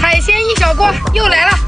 海鲜一小锅又来了，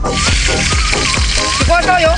起锅烧油。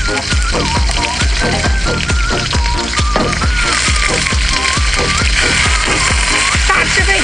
大翅背，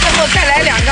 最后再来两个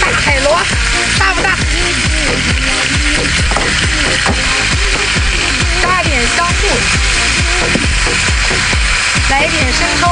大海螺，点生抽，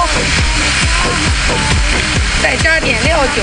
再加点料酒。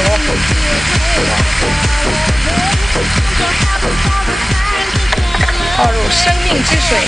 倒入生命之水，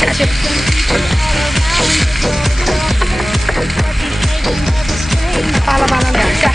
下去，扒拉扒拉两下，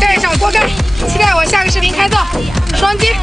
盖上锅盖，期待我下个视频开造双击。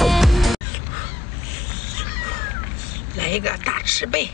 来一个大赤背，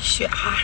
雪哈，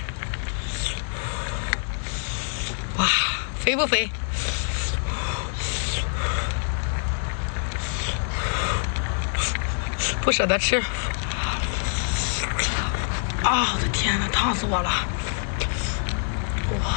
哇，肥不肥？不舍得吃，啊！我的天呐，烫死我了！哇，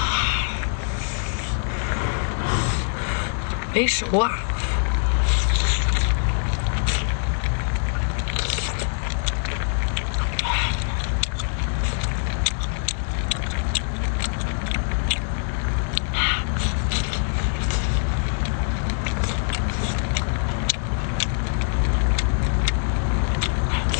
没熟啊！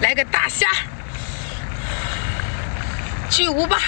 来个大虾，巨无霸，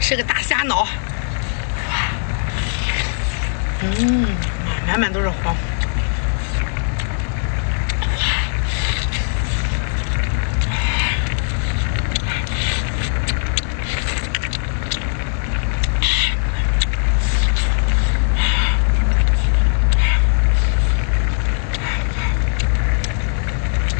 是个大虾脑，嗯，满满都是黄。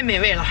太美味了！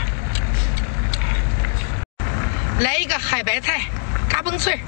来一个海白菜，嘎嘣脆。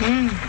嗯。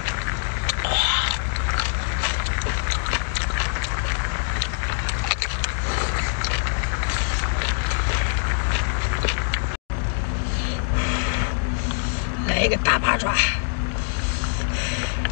一个大八爪，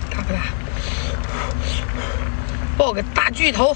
大不大？抱个大巨头，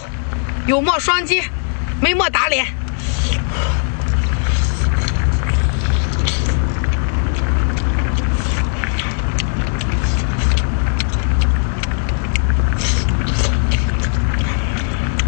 有墨双击，没墨打脸，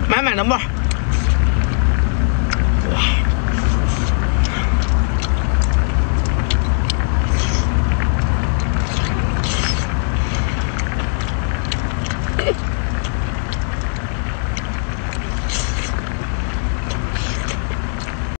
满满的墨。